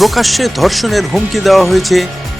প্রকাশ্যে ধর্ষণের হুমকি দেওয়া হয়েছে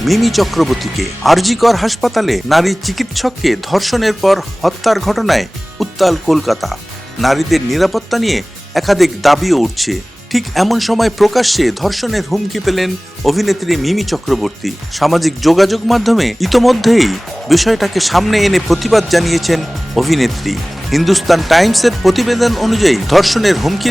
মিমি চক্রবর্তীকে। আরজিকর হাসপাতালে নারী চিকিৎসককে ধর্ষণের পর হত্যার ঘটনায় উত্তাল কলকাতা। নারীদের নিরাপত্তা নিয়ে একাধিক দাবিও উঠছে। ঠিক এমন সময় প্রকাশ্যে ধর্ষণের হুমকি পেলেন অভিনেত্রী মিমি চক্রবর্তী। সামাজিক যোগাযোগ মাধ্যমে ইতোমধ্যেই বিষয়টাকে সামনে এনে প্রতিবাদ জানিয়েছেন অভিনেত্রী। হিন্দুস্তান টাইমসের প্রতিবেদন অনুযায়ী ধর্ষণের হুমকি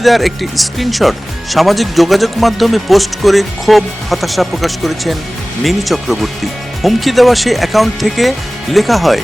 দেওয়ার একটি স্ক্রিনশট সামাজিক যোগাযোগ মাধ্যমে পোস্ট করে ক্ষোভ, হতাশা প্রকাশ করেছেন মিমি চক্রবর্তী। হুমকি দেওয়া সেই অ্যাকাউন্ট থেকে লেখা হয়,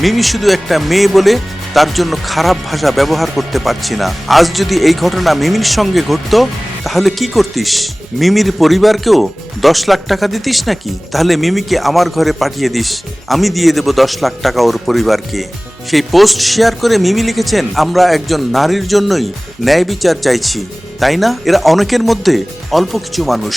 মিমি শুধু একটা মেয়ে বলে তার জন্য খারাপ ভাষা ব্যবহার করতে পারছি না। আজ যদি এই ঘটনা মিমির সঙ্গে ঘটতো, তাহলে কি করতিস? মিমির পরিবারকেও দশ লাখ টাকা দিতিস নাকি? তাহলে মিমিকে আমার ঘরে পাঠিয়ে দিস। আমি দিয়ে দেব দশ লাখ টাকা ওর পরিবারকে। সেই পোস্ট শেয়ার করে মিমি লিখেছেন, আমরা একজন নারীর জন্যই ন্যায় বিচার চাইছি। তাই না? এরা অনেকের মধ্যে অল্প কিছু মানুষ।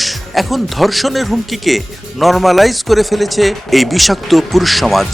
এখন ধর্ষণের হুমকিকে নর্মালাইজ করে ফেলেছে এই বিষাক্ত পুরুষ সমাজ।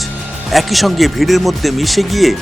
একই সঙ্গে ভিড়ের মধ্যে মিশে গিয়ে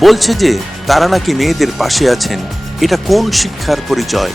বলছে যে, তারা নাকি মেয়েদের পাশে আছেন। এটা কোন শিক্ষার পরিচয়?